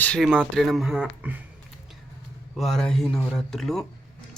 శ్రీమాత్రే నమ. వారాహి నవరాత్రులు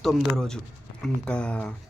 తొమ్మిదో రోజు. ఇంకా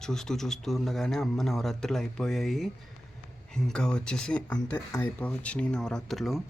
చూస్తూ చూస్తూ ఉండగానే అమ్మ నవరాత్రులు అయిపోయాయి. ఇంకా వచ్చేసి అంతే అయిపోవచ్చినాయి నవరాత్రులు.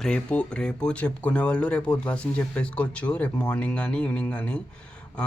రేపు రేపు చెప్పుకునే వాళ్ళు రేపు ఉద్వాసం చెప్పేసుకోవచ్చు. రేపు మార్నింగ్ కానీ ఈవినింగ్ కానీ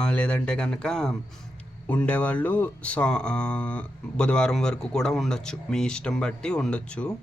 లేదంటే కనుక ఉండేవాళ్ళు సా బుధవారం వరకు కూడా ఉండొచ్చు. మీ ఇష్టం బట్టి ఉండొచ్చు.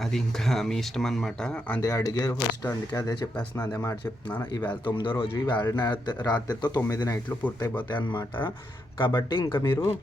అది ఇంకా మీ ఇష్టం అనమాట అదే అడిగారు ఫస్ట్ అందుకే అదే చెప్పేస్తున్నాను అదే మాట చెప్తున్నాను. ఈవేళ తొమ్మిదో రోజు ఈవేళ రాత్రితో తొమ్మిది నైట్లు పూర్తయిపోతాయి అన్నమాట. కాబట్టి ఇంకా మీరు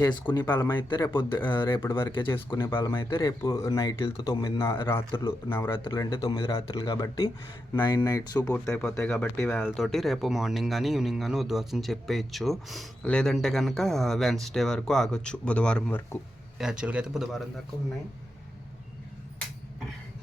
చేసుకునే ఫలం అయితే రేపు పొద్దు- రేపటి వరకే చేసుకునే ఫలం అయితే రేపు నైట్లతో తొమ్మిది నా రాత్రులు నవరాత్రులు అంటే తొమ్మిది రాత్రులు కాబట్టి నైన్ నైట్స్ పూర్తయిపోతాయి కాబట్టి వేళతోటి రేపు మార్నింగ్ కానీ ఈవినింగ్ కానీ ఉద్వాసం చెప్పేయచ్చు. లేదంటే కనుక వెన్స్డే వరకు ఆగొచ్చు బుధవారం వరకు. యాక్చువల్గా అయితే బుధవారం దాకా ఉన్నాయి.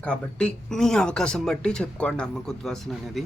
కాబట్టి మీ అవకాశం బట్టి చెప్పుకోండి అమ్మకు ఉద్వాసన అనేది.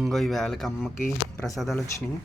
ఇంకో ఈ వేళకి అమ్మకి ప్రసాదాలు వచ్చినాయి.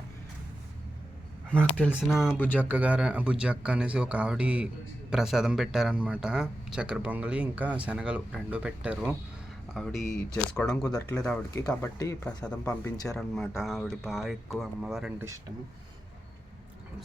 నాకు తెలిసిన బుజ్జక్క గారు బుజ్జక్క అనేసి ఒక ఆవిడ ప్రసాదం పెట్టారనమాట చక్కెర పొంగలి ఇంకా శనగలు రెండు పెట్టారు. ఆవిడ చేసుకోవడం కుదరట్లేదు ఆవిడకి కాబట్టి ప్రసాదం పంపించారనమాట ఆవిడ బాగా ఎక్కువ అమ్మవారు అంటే ఇష్టం.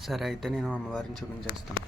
సరే అయితే నేను అమ్మవారిని చూపించేస్తాను.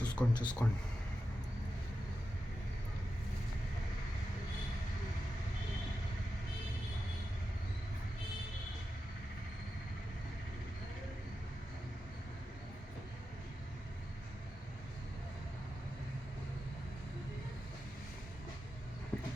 చూసుకోండి చూసుకోండి.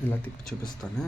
ఇలా తిప్పి చూపిస్తాను?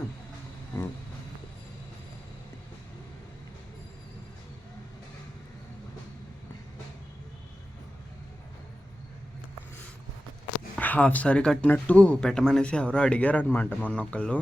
హాఫ్ సారీ కట్టినట్టు పెట్టమనేసి ఎవరో అడిగారు అనమాట మొన్న ఒకళ్ళు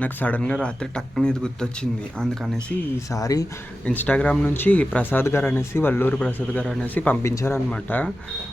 నాకు సడన్గా రాత్రి టక్కున ఇది గుర్తొచ్చింది. అందుకనేసి ఈ సారీ ఇన్స్టాగ్రామ్ నుంచి ప్రసాద్ గారు అనేసి వల్లూరు ప్రసాద్ గారు అనేసి పంపించారనమాట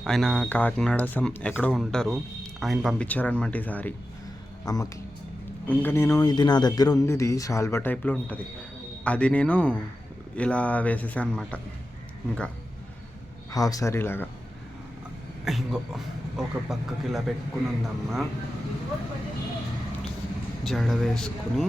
ఆయన కాకినాడ సమ్ ఎక్కడో ఉంటారు. ఆయన పంపించారనమాట ఈ సారీ అమ్మకి. ఇంకా నేను ఇది నా దగ్గర ఉంది ఇది సాల్వా టైప్లో ఉంటుంది. అది నేను ఇలా వేసేసాను అనమాట ఇంకా హాఫ్ సారీ లాగా. ఇంకో ఒక పక్కకి ఇలా పెట్టుకుని ఉందమ్మ. జడ వేసుకుని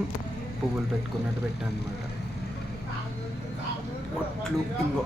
పువ్వులు పెట్టుకున్నట్టు పెట్టాను అనమాట ఒట్లు ఇంకో.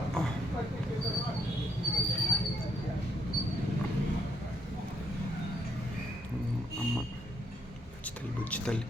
అమ్మ బుజ్జి తల్లి బుచ్చి తల్లి.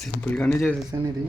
సింపుల్గానే చేసేసాను ఇది.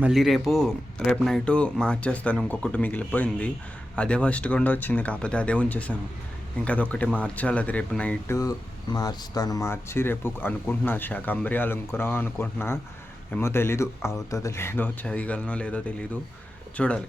మళ్ళీ రేపు రేపు నైటు మార్చేస్తాను ఇంకొకటి మిగిలిపోయింది. అదే ఫస్ట్ కూడా వచ్చింది కాకపోతే అదే ఉంచేసాను. ఇంకా అదొకటి మార్చాలి అది రేపు నైట్ మార్చుతాను. మార్చి రేపు అనుకుంటున్నా శాకంబరి అలంకురం అనుకుంటున్నా. ఏమో తెలీదు అవుతుందో లేదో చేయగలనో లేదో తెలీదు. చూడాలి.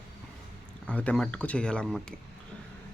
అయితే మట్టుకు చేయాలి అమ్మకి.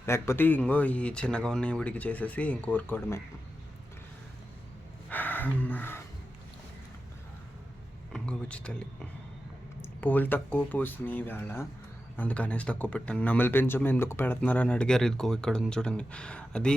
లేకపోతే ఇంకో ఈ చిన్నగా ఉన్న విడికి చేసేసి కోరుకోవడమే అమ్మా. ఇంకో తల్లి. పువ్వులు తక్కువ పూసినాయి వేళ అందుకనేసి తక్కువ పెట్టాను. నెమలి పెంచం ఎందుకు పెడుతున్నారు అని అడిగారు. ఇదిగో ఇక్కడ ఉంది చూడండి. అది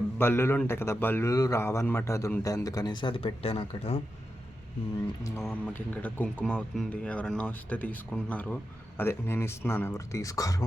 బల్లులు ఉంటాయి కదా బల్లులు రావన్నమాట అది ఉంటాయి అందుకనేసి అది పెట్టాను అక్కడ. ఇంకో అమ్మకి ఇక్కడ కుంకుమ అవుతుంది. ఎవరన్నా వస్తే తీసుకుంటున్నారు. అదే నేను ఇస్తున్నాను. ఎవరు తీసుకోరు.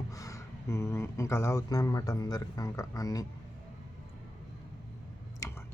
ఇంకా అలా అవుతున్నాయి అనమాట అందరికి. ఇంకా అన్నీ.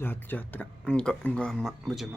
జాగ్రత్త జాగ్రత్తగా. ఇంకా ఇంకో అమ్మ భుజమ్మ.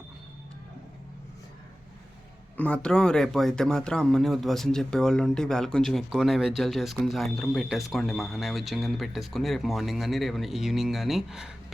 మాత్రం రేపు అయితే మాత్రం అమ్మని ఉద్వాసం చెప్పేవాళ్ళు ఉంటే ఇవాళ కొంచెం ఎక్కువ నైవేద్యాలు చేసుకుని సాయంత్రం పెట్టేసుకోండి. మహా నైవేద్యం కింద పెట్టేసుకుని రేపు మార్నింగ్ కానీ రేపు ఈవినింగ్ కానీ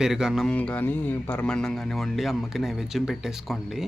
పెరుగన్నం కానీ పరమన్నం కానీ వండి అమ్మకి నైవేద్యం పెట్టేసుకోండి.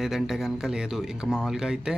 లేదంటే కనుక లేదు. ఇంకా మామూలుగా అయితే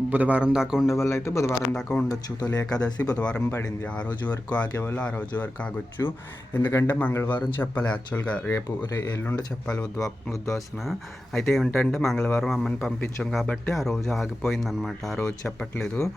బుధవారం దాకా ఉండే వాళ్ళు అయితే బుధవారం దాకా ఉండొచ్చు. తొలి ఏకాదశి బుధవారం పడింది. ఆ రోజు వరకు ఆగేవాళ్ళు ఆ రోజు వరకు ఆగొచ్చు. ఎందుకంటే మంగళవారం చెప్పాలి యాక్చువల్గా. రేపు రే ఎల్లుండి చెప్పాలి ఉద్వా ఉద్వాసన. అయితే ఏంటంటే మంగళవారం అమ్మని పంపించాం కాబట్టి ఆ రోజు ఆగిపోయింది అనమాట ఆ రోజు చెప్పట్లేదు.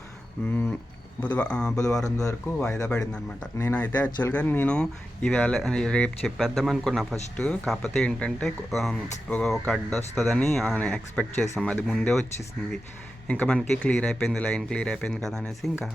బుధవా బుధవారం వరకు వాయిదా పడింది అనమాట నేనైతే యాక్చువల్గా నేను ఈవేళ రేపు చెప్పేద్దాం అనుకున్నా ఫస్ట్. కాకపోతే ఏంటంటే ఒక- ఒక అడ్డు వస్తుందని ఎక్స్పెక్ట్ చేసాం. అది ముందే వచ్చేసింది. ఇంకా మనకి క్లియర్ అయిపోయింది లైన్ క్లియర్ అయిపోయింది కదా అనేసి ఇంకా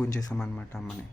గుంజేసామన్నమాట అమ్మని.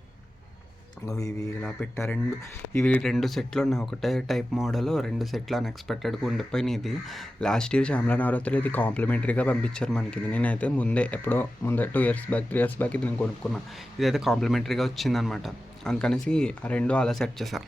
ఇంగో ఇవి ఇలా పెట్టా రెండు ఇవి రెండు సెట్లు ఉన్నాయి. ఒకటే టైప్ మోడల్ రెండు సెట్లు అన్ఎక్స్పెక్టెడ్గా ఉండిపోయినాయి ఇది. లాస్ట్ ఇయర్ శ్యామల నవరాత్రులు ఇది కాంప్లిమెంటరీగా పంపించారు మనకి ఇది. నేనైతే ముందే ఎప్పుడో ముందే two years back three years back ఇది నేను కొనుక్కున్నా. ఇదైతే కాంప్లిమెంటరీగా వచ్చిందనమాట అందుకనేసి ఆ రెండు అలా సెట్ చేశా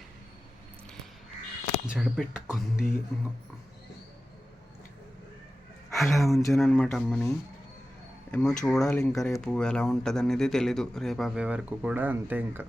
జడ పెట్టుకుంది. ఇంగో. అలా ఉంచాను అనమాట అమ్మని. ఏమో చూడాలి ఇంకా రేపు ఎలా ఉంటుంది అనేది తెలీదు. రేపు అవే వరకు కూడా అంతే ఇంకా.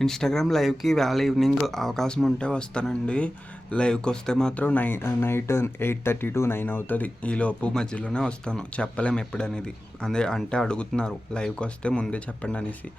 ఇన్స్టాగ్రామ్ లైవ్కి వేళ ఈవినింగ్ అవకాశం ఉంటే వస్తానండి. లైవ్కి వస్తే మాత్రం నై night eight thirty to nine అవుతుంది. ఈ లోపు మధ్యలోనే వస్తాను. చెప్పలేము ఎప్పుడనేది. అదే అంటే అడుగుతున్నారు. లైవ్కి వస్తే ముందే చెప్పండి అనేసి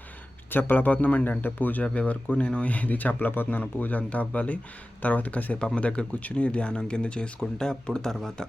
చెప్పలేకపోతున్నామండి. అంటే పూజ అయ్యే వరకు నేను ఇది చెప్పలేకపోతున్నాను. పూజ అంతా అవ్వాలి. తర్వాత కాసేపు అమ్మ దగ్గర కూర్చుని ధ్యానం కింద చేసుకుంటే అప్పుడు తర్వాత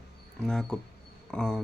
నాకు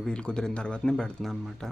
వీలు కుదిరిన తర్వాత నేను పెడుతున్నాను అనమాట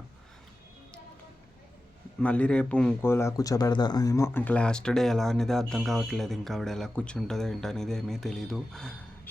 మళ్ళీ రేపు ఇంకోలా కూర్చోబెడదా ఏమో. ఇంకా లాస్ట్ డే ఎలా అనేది అర్థం కావట్లేదు. ఇంకా ఆవిడ ఎలా కూర్చుంటుందో ఏంటనేది ఏమీ తెలీదు.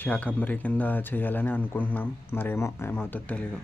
శాకంబరి కింద చేయాలని అనుకుంటున్నాం. మరేమో ఏమవుతుందో తెలీదు.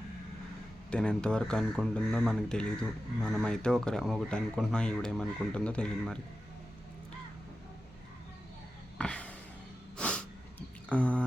తిని ఎంతవరకు అనుకుంటుందో మనకు తెలియదు మనమైతే ఒక ఒకటి అనుకుంటున్నాం ఈవిడేమనుకుంటుందో తెలియదు మరి.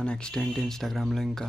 నెక్స్ట్ ఏంటి ఇన్స్టాగ్రామ్లో ఇంకా?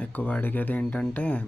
ఎక్కువ అడిగేది ఏంటంటే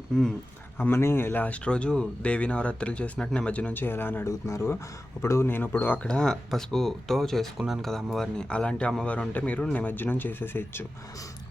అమ్మని లాస్ట్ రోజు దేవి నవరాత్రులు చేసినట్టు నిమజ్జనం చేయాలా అని అడుగుతున్నారు. ఇప్పుడు నేను ఇప్పుడు అక్కడ పసుపుతో చేసుకున్నాను కదా అమ్మవారిని. అలాంటి అమ్మవారు ఉంటే మీరు నిమజ్జనం చేసేసేయచ్చు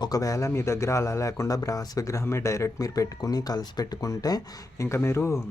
ఒకవేళ మీ దగ్గర అలా లేకుండా బ్రాస్ విగ్రహమే డైరెక్ట్ మీరు పెట్టుకుని కలిసి పెట్టుకుంటే ఇంకా మీరు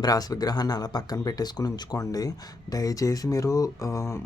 బ్రాస్ విగ్రహాన్ని అలా పక్కన పెట్టేసుకుని ఉంచుకోండి. దయచేసి మీరు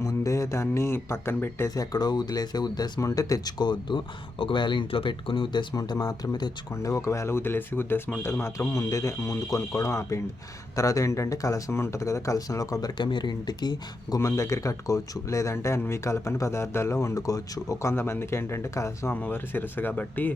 ముందే దాన్ని పక్కన పెట్టేసి ఎక్కడో వదిలేసే ఉద్దేశం ఉంటే తెచ్చుకోవద్దు. ఒకవేళ ఇంట్లో పెట్టుకునే ఉద్దేశం ఉంటే మాత్రమే తెచ్చుకోండి. ఒకవేళ వదిలేసి ఉద్దేశం ఉంటే మాత్రం ముందే ముందు కొనుక్కోవడం ఆపేయండి. తర్వాత ఏంటంటే కలసం ఉంటుంది కదా కలసంలో కొబ్బరికాయ మీరు ఇంటికి గుమ్మం దగ్గర కట్టుకోవచ్చు. లేదంటే అన్వి కలపని పదార్థాల్లో వండుకోవచ్చు. కొంతమందికి ఏంటంటే కలసం అమ్మవారి శిరస్సు కాబట్టి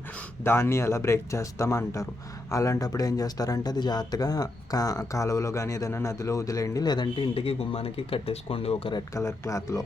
దాన్ని ఎలా బ్రేక్ చేస్తామంటారు అలాంటప్పుడు ఏం చేస్తారంటే అది జాగ్రత్తగా కా కాలువలో కానీ ఏదైనా నదిలో వదిలేయండి. లేదంటే ఇంటికి గుమ్మానికి కట్టేసుకోండి ఒక రెడ్ కలర్ క్లాత్లో.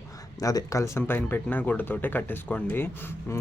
అదే కలసం పైన పెట్టిన గుడ్డతోటే కట్టేసుకోండి.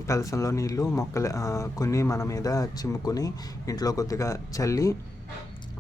కలసంలో నీళ్ళు మొక్కలు కొన్ని మన మీద చిమ్ముకుని ఇంట్లో కొద్దిగా చల్లి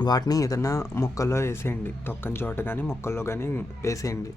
వాటిని ఏదైనా మొక్కల్లో వేసేయండి. తొక్కని చోట కానీ మొక్కల్లో కానీ వేసేయండి.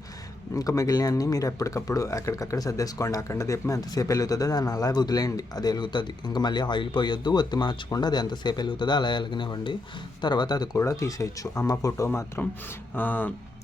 ఇంకా మిగిలినవన్నీ మీరు ఎప్పటికప్పుడు ఎక్కడికక్కడ సర్దేసుకోండి. అక్కడ దీపం ఎంతసేపు వెలుగుతుందో దాన్ని అలా వదిలేయండి. అది వెలుగుతుంది. ఇంకా మళ్ళీ ఆయిల్ పోయొద్దు ఒత్తి మార్చకుండా. అది ఎంతసేపు వెలుగుతుందో అలా వెలగనివ్వండి. తర్వాత అది కూడా తీసేయచ్చు. అమ్మ ఫోటో మాత్రం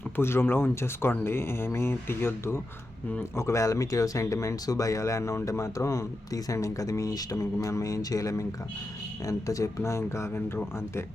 పూజ రూమ్లో ఉంచేసుకోండి. ఏమీ తీయొద్దు. ఒకవేళ మీకు సెంటిమెంట్స్ భయాలు ఏమన్నా ఉంటే మాత్రం తీసేయండి. ఇంకా అది మీ ఇష్టం. ఇంక మేము ఏం చేయలేము ఇంకా ఎంత చెప్పినా ఇంకా వినరు. అంతే.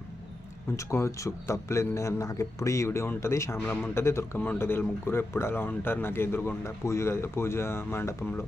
ఉంచుకోవచ్చు. తప్పలేదు. నేను నాకు ఎప్పుడు ఈవిడే ఉంటుంది శ్యామలమ్మ ఉంటుంది దుర్గమ్మ ఉంటుంది వీళ్ళు ముగ్గురు ఎప్పుడు అలా ఉంటారు. నాకు ఎదురుగుండా పూజ పూజ మండపంలో.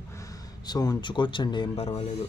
సో ఉంచుకోవచ్చండి. ఏం పర్వాలేదు.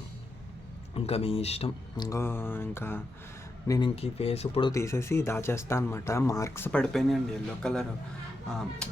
ఇంకా మీ ఇష్టం. ఇంకా ఇంకా నేను ఇంక ఫేస్ ఇప్పుడు తీసేసి దాచేస్తాను అనమాట మార్క్స్ పడిపోయినాయండి. ఎల్లో కలర్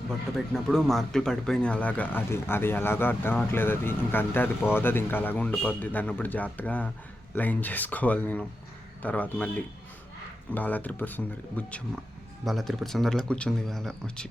బొట్ట పెట్టినప్పుడు మార్కులు పడిపోయినాయి అలాగా. అది అది ఎలాగో అర్థం అవ్వట్లేదు అది. ఇంకంతే అంతే అది పోదు అది ఇంకా అలాగ ఉండిపోద్ది. దాన్ని ఇప్పుడు జాగ్రత్తగా లైన్ చేసుకోవాలి నేను. తర్వాత మళ్ళీ. బాల త్రిపుర సుందరి బుచ్చమ్మ బాల త్రిపుర సుందరిలా కూర్చుంది వేళ వచ్చి.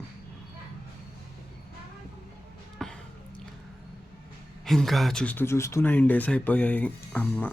ఇంకా చూస్తూ చూస్తూ నైన్ డేస్ అయిపోయాయి అమ్మ.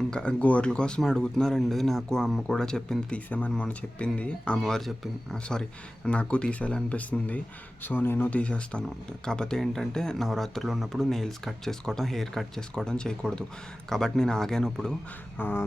ఇంకా గోర్ల కోసం అడుగుతున్నారండి. నాకు అమ్మ కూడా చెప్పింది తీసేయమని మొన్న చెప్పింది. అమ్మవారు చెప్పింది సారీ నాకు తీసేయాలనిపిస్తుంది. సో నేను తీసేస్తాను. కాకపోతే ఏంటంటే నవరాత్రులు ఉన్నప్పుడు నెయిల్స్ కట్ చేసుకోవడం హెయిర్ కట్ చేసుకోవడం చేయకూడదు. కాబట్టి నేను ఆగాను ఇప్పుడు.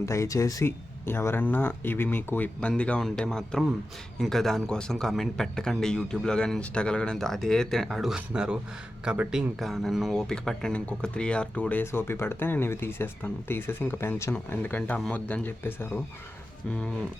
దయచేసి ఎవరన్నా ఇవి మీకు ఇబ్బందిగా ఉంటే మాత్రం ఇంకా దానికోసం కామెంట్ పెట్టకండి. యూట్యూబ్లో కానీ ఇన్స్టాగ్రామ్లో కానీ అదే అడుగుతున్నారు. కాబట్టి ఇంకా నన్ను ఓపిక పట్టండి. ఇంకొక త్రీ ఆర్ టూ డేస్ ఓపిక పడితే నేను ఇవి తీసేస్తాను. తీసేసి ఇంకా పెంచను. ఎందుకంటే అమ్మ వద్దని చెప్పేశారు.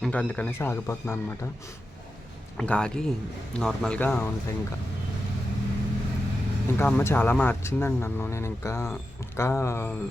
ఇంకా అందుకనేసి ఆగిపోతున్నాను అనమాట ఇంకా ఆగి నార్మల్గా ఉంటాయి ఇంకా. ఇంకా అమ్మ చాలా మార్చిందండి నన్ను. నేను ఇంకా ఇంకా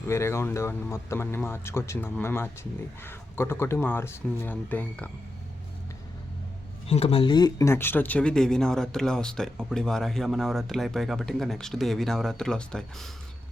వేరేగా ఉండేవాడిని. మొత్తం అన్నీ మార్చుకొచ్చింది. అమ్మే మార్చింది. ఒకటొకటి మారుస్తుంది అంతే ఇంకా. ఇంకా మళ్ళీ నెక్స్ట్ వచ్చేవి దేవీ నవరాత్రులు వస్తాయి. ఇప్పుడు ఈ వారాహి అమ్మ నవరాత్రులు అయిపోయాయి కాబట్టి ఇంకా నెక్స్ట్ దేవీ నవరాత్రులు వస్తాయి.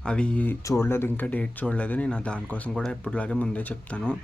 అవి చూడలేదు ఇంకా డేట్ చూడలేదు. నేను దానికోసం కూడా ఎప్పుడులాగే ముందే చెప్తాను.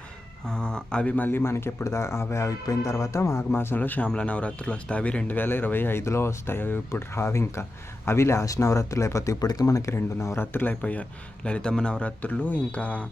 అవి మళ్ళీ మనకి ఎప్పుడు దా అవి అయిపోయిన తర్వాత మాఘ మాసంలో శ్యామల నవరాత్రులు వస్తాయి. అవి రెండు వేల ఇరవై ఐదులో వస్తాయి. అవి ఇప్పుడు రావు ఇంకా. అవి లాస్ట్ నవరాత్రులు అయిపోతాయి. ఇప్పటికి మనకి రెండు నవరాత్రులు అయిపోయాయి. లలితమ్మ నవరాత్రులు ఇంకా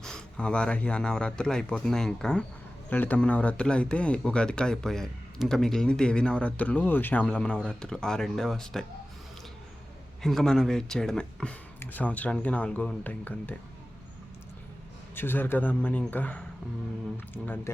వారాహి ఆ నవరాత్రులు అయిపోతున్నాయి ఇంకా. లలితమ్మ నవరాత్రులు అయితే ఉగాదికి అయిపోయాయి. ఇంకా మిగిలిన దేవి నవరాత్రులు శ్యామలమ్మ నవరాత్రులు ఆ రెండే వస్తాయి. ఇంకా మనం వెయిట్ చేయడమే. సంవత్సరానికి నాలుగు ఉంటాయి ఇంకంతే. చూసారు కదా అమ్మని ఇంకా. మ్మ్,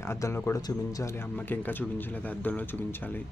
అద్దంలో కూడా చూపించాలి. అమ్మకి ఇంకా చూపించలేదు. అద్దంలో చూపించాలి.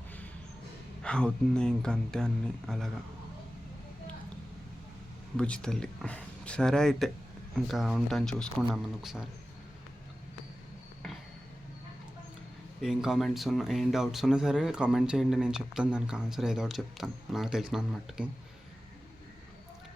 అవుతుంది ఇంకా అంతే అన్నీ. అలాగా. బుజ్జి తల్లి. సరే అయితే. ఇంకా ఉంటాను. చూసుకోండి అమ్మని ఒకసారి. ఏం కామెంట్స్ ఉన్నా ఏం డౌట్స్ ఉన్నా సరే కామెంట్ చేయండి. నేను చెప్తాను. దానికి ఆన్సర్ ఏదో ఒకటి చెప్తాను. నాకు తెలిసిన మట్టుకి.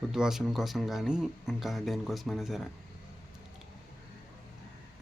ఉద్వాసన కోసం కానీ ఇంకా దేనికోసమైనా సరే.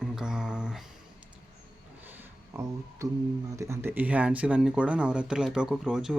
ఇంకా అవుతున్నది. అంతే ఈ హ్యాండ్స్ ఇవన్నీ కూడా నవరాత్రులు అయిపోయి ఒక రోజు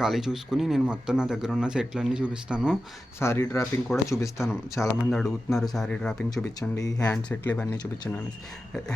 ఖాళీ చూసుకుని నేను మొత్తం నా దగ్గర ఉన్న సెట్లన్నీ చూపిస్తాను. శారీ డ్రాపింగ్ కూడా చూపిస్తాను. చాలామంది అడుగుతున్నారు శారీ డ్రాపింగ్ చూపించండి హ్యాండ్ సెట్లు ఇవన్నీ చూపించండి అనేసి.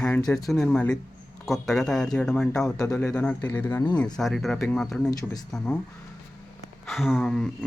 హ్యాండ్ సెట్స్ నేను మళ్ళీ కొత్తగా తయారు చేయడం అంటే అవుతుందో లేదో నాకు తెలియదు కానీ శారీ డ్రాపింగ్ మాత్రం నేను చూపిస్తాను.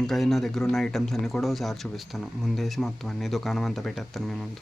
ఇంకా నా దగ్గర ఉన్న ఐటమ్స్ అన్నీ కూడా ఒకసారి చూపిస్తాను. ముందేసి మొత్తం అన్ని దుకాణం అంతా పెట్టేస్తాను మీ ముందు.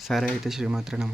సరే అయితే శ్రీమాత్రి నమ.